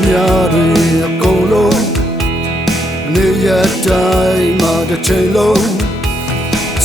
ရက်များတွေအကုန်လုံးနေရတိုင်းမှာတစ်ချိန်လုံး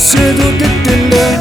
စေသူတက်တင်တဲ့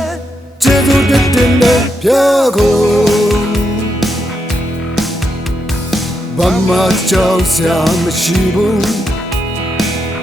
စေသူတက်တင်တဲ့ပြကုန်ဘာမှကြောက်စရာမရှိဘူး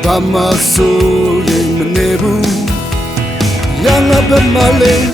ဘာမှဆိုရင်မနေဘူးရငါဘက်မလေး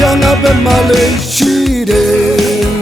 ရငါဘက်မလေးရှိတယ်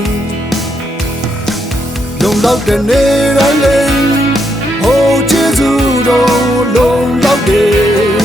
လုံလောက်တဲ့နေတိုင်းလေးဟိုကျေးဇူးတော်လုံလောက်တယ်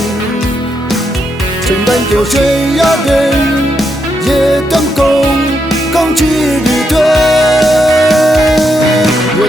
ချိန်တိုင်းကြော်ရှိရတယ်ရေတမ်းကုန်ကောင်းချီးတွေရ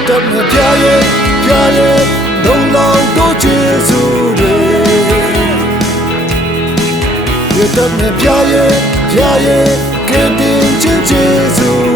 တဲ့မြပြရဲ့ပြရဲ့လုံလောက်တော့ကျေးဇူးတွေရတဲ့မြပြရဲ့ပြရဲ့ကဲတင်ချစ်ကျေးဇူး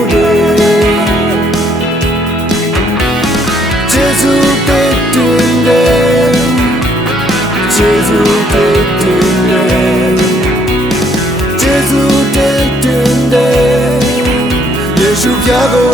ရှုပြကို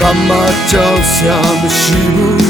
ဗမာကြောက်ရှာမရှိဘူး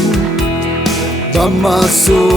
ဗမာဆို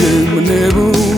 ရင်မနေဘူး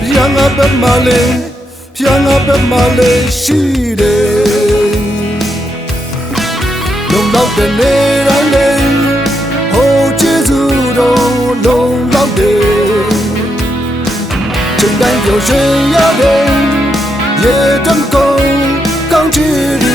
ပြန်လာဗမာလေးပြန်လာဗမာလေးရှိတယ်လုံတော့တဲ့ လုံလောက်တယ်ချိန်တိုင်းပြောရှင်ရတယ်ရေတမ်းကုန်ကောင်းချီးတွေ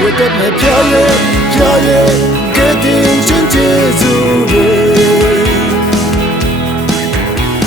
ဝတ်တဲ့ပြာရဲ့ပြာရဲ့ကဲတင်ချင်းကျေးဇူးတွေ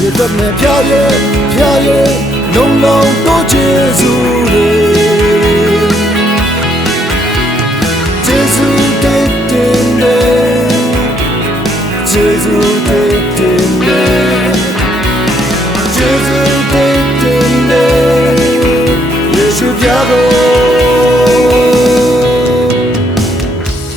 ရတဲ့မြပြရဲ့ပြရဲ့လုံလုံတော့ကျေးဇူးတွေ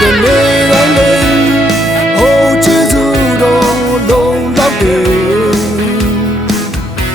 တဲ့နေတိုင်းလေးဟိုကျေးဇူးတော်လုံလောက်တယ်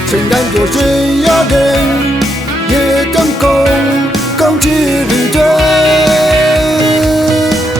ချိန်တိုင်းပြောရှင်ရတယ်ရေတမ်းကုန်ကောင်းချီးတွေ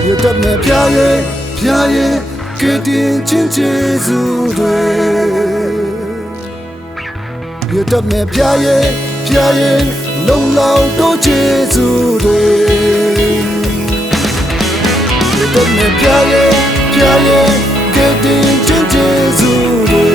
ရတဲ့မြပြရဲ့ပြရဲ့ကတင်ချင်းကျေးဇူးတွေရတဲ့မြပြရဲ့ပြရဲ့လုံလောက်တော့ကျေးဇူးတွေ တော့မပြရဲ့ပြရဲ့ကတဲ့ချင်းကျေးဇူးတွေ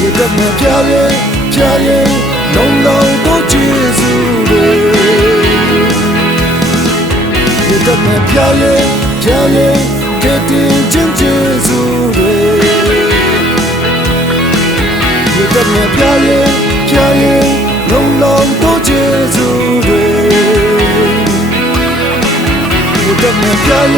ရတဲ့မပြရဲ့ပြရဲ့လုံလုံတော့ကျေးဇူးတွေရတဲ့မပြရဲ့ပြရဲ့ကတဲ့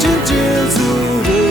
ချင်းကျေးဇူးတွေ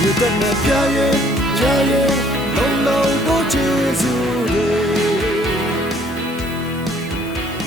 ရတဲ့မပြရဲ့ပြရဲ့လုံလုံတော့ကျေးဇူးတွေ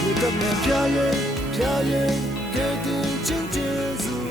You got me flying, flying, getting changes You got me flying, flying, getting changes You got me flying, flying, long, long, go You got me flying, flying, getting changes You got me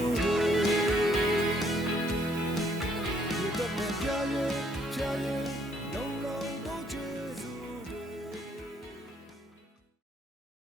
Hikaye, hikaye